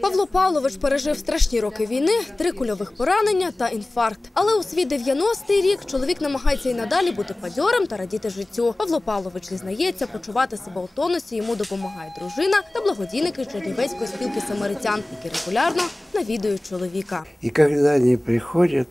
Павло Павлович пережив страшні роки війни, три кульових поранення та інфаркт. Але у свій 90-й рік чоловік намагається і надалі бути бадьорим та радіти життю. Павло Павлович зізнається, почувати себе у тонусі йому допомагає дружина та благодійники Чернівецької спілки самаритян, які регулярно навідують чоловіка. И когда они приходят,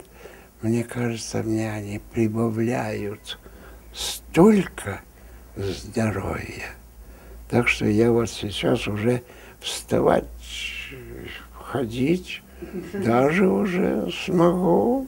мне кажется, мне они прибавляют столько здоровья. Так что я вот сейчас уже вставать, ходить даже уже смогу.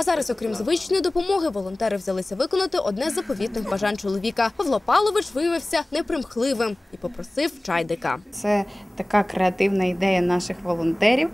А зараз, окрім звичної допомоги, волонтери взялися виконати одне з заповітних бажань чоловіка. Павло Павлович виявився непримхливим і попросив чайника. Це така креативна ідея наших волонтерів.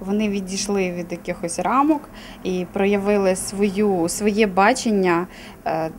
Вони відійшли від якихось рамок і проявили свою, своє бачення е,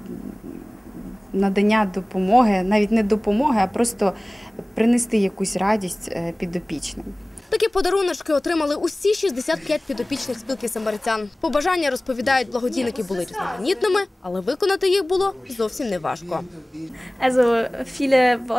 надання допомоги, навіть не допомоги, а просто принести якусь радість е, підопічним. Такі подаруночки отримали усі 65 підопічних спілки самаритян. Побажання розповідають, благодійники були різноманітними, але виконати їх було зовсім не важко.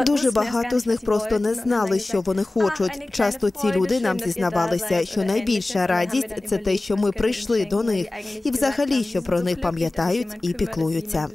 Дуже багато з них просто не знали, що вони хочуть. Часто ці люди нам зізнавалися, що найбільша радість це те, що ми прийшли до них, і взагалі, що про них пам'ятають і піклуються.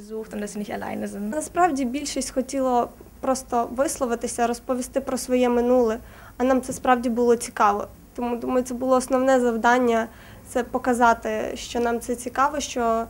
Насправді більшість хотіло просто висловитися, розповісти про своє минуле, а нам це справді було цікаво. Тому думаю, це було основне завдання це показати, що нам це цікаво, що,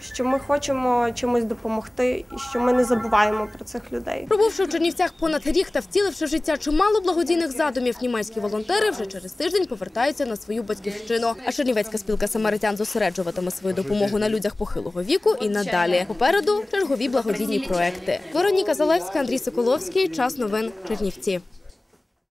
що ми хочемо чимось допомогти і що ми не забуваємо про цих людей. Пробувши у Чернівцях понад рік та втіливши в життя чимало благодійних задумів, німецькі волонтери вже через тиждень повертаються на свою батьківщину. А Чернівецька спілка самаритян зосереджуватиме свою допомогу на людях похилого віку і надалі. Попереду чергові благодійні проекти. Вероніка Залевська, Андрій Соколовський. Час новин Чернівці.